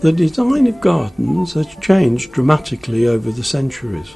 The design of gardens has changed dramatically over the centuries.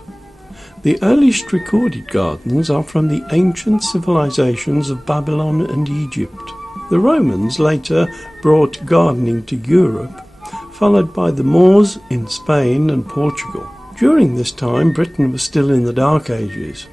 The earliest recorded gardens are from the ancient civilizations of Babylon and Egypt. The Romans later brought gardening to Europe, followed by the Moors in Spain and Portugal. During this time, Britain was still in the Dark Ages.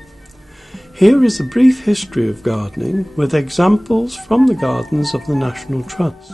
Here is a brief history of gardening with examples from the gardens of the National Trust.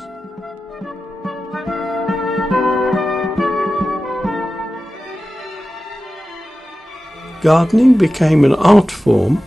Gardening became an art form.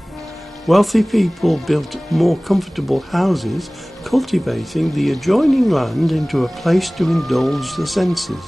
Wealthy people built more comfortable houses, cultivating the adjoining land into a place to indulge the senses.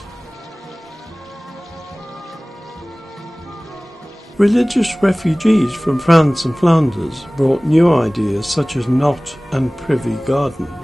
Religious refugees from France and Flanders brought new ideas such as knot and privy gardens.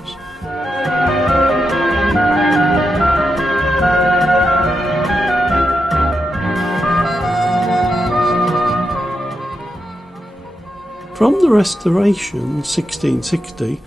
From the Restoration 1660,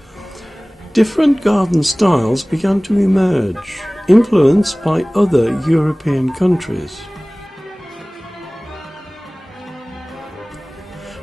different garden styles began to emerge, influenced by other European countries.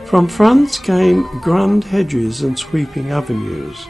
From France came grand hedges and sweeping avenues.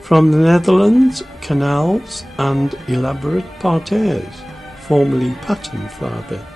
From the Netherlands, canals and elaborate parterres, formerly pattern flower beds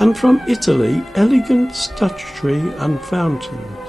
and from Italy elegant statuary and fountains.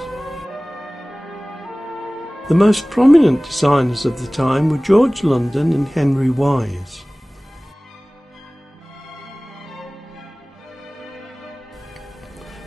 The most prominent designers of the time were George London and Henry Wise.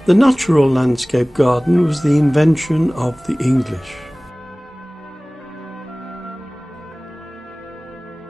The natural landscape garden was the invention of the English.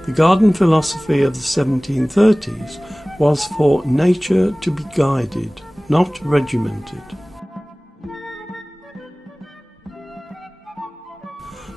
The garden philosophy of the 1730s was for nature to be guided, not regimented.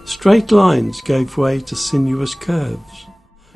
Straight lines gave way to sinuous curves,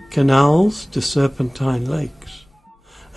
canals to serpentine lakes,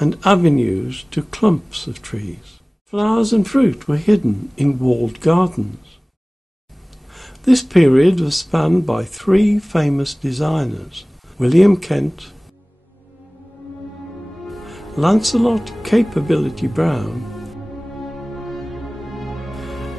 and avenues to clumps of trees. Flowers and fruit were hidden in walled gardens. This period was spanned by three famous designers William Kent, Lancelot Capability Brown,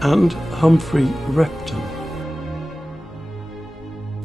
and Humphry Repton.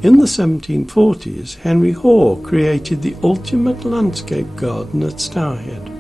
In the 1740s, Henry Hoare created the ultimate landscape garden at Stourhead.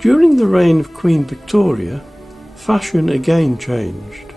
During the reign of Queen Victoria, fashion again changed.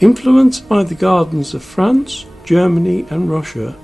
Influenced by the gardens of France, Germany and Russia,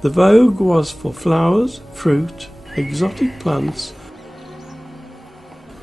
the vogue was for flowers, fruit, exotic plants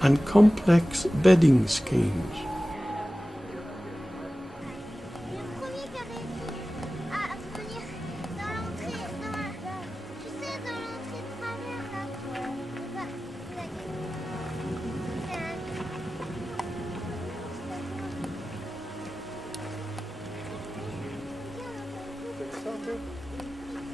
and complex bedding schemes.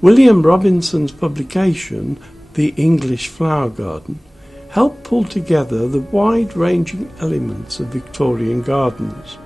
William Robinson's publication, The English Flower Garden, helped pull together the wide ranging elements of Victorian gardens.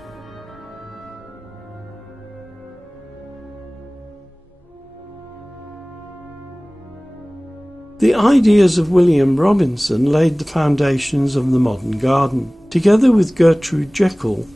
The ideas of William Robinson laid the foundations of the modern garden. Together with Gertrude Jekyll,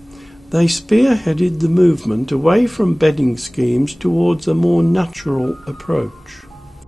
they spearheaded the movement away from bedding schemes towards a more natural approach.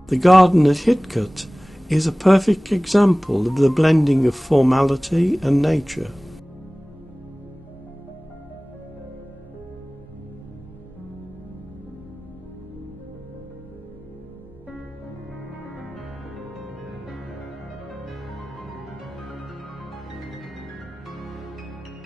The garden at Hidcote is a perfect example of the blending of formality and nature.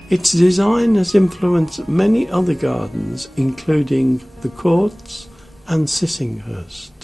Its design has influenced many other gardens, including the Courts and Sissinghurst.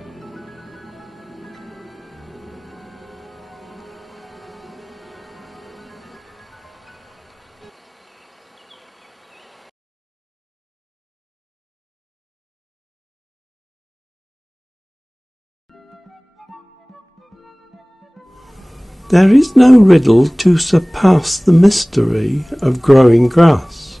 There is no riddle to surpass the mystery of growing grass,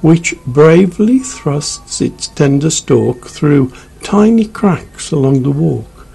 which bravely thrusts its tender stalk through tiny cracks along the walk,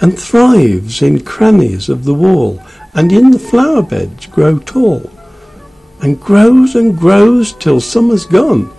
and thrives in crannies of the wall, and in the flower beds grow tall, and grows and grows till summer's gone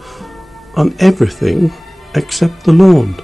on everything except the lawn.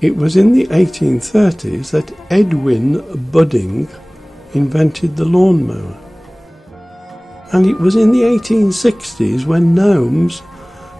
It was in the 1830s that Edwin Budding invented the lawnmower. And it was in the 1860s when gnomes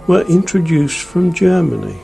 were introduced from Germany.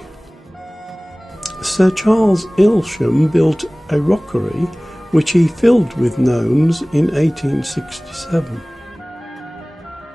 Sir Charles Isham built a rockery which he filled with gnomes in 1867.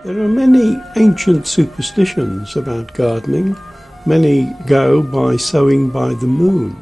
There are many ancient superstitions about gardening. Many go by sowing by the moon.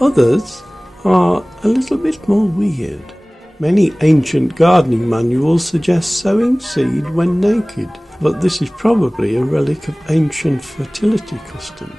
Others are a little bit more weird. Many ancient gardening manuals suggest sowing seed when naked, but this is probably a relic of ancient fertility custom.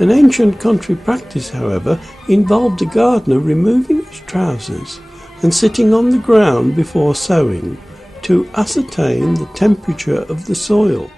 An ancient country practice, however, involved a gardener removing his trousers and sitting on the ground before sowing to ascertain the temperature of the soil.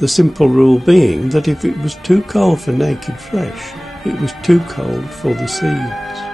The simple rule being that if it was too cold for naked flesh, it was too cold for the seeds.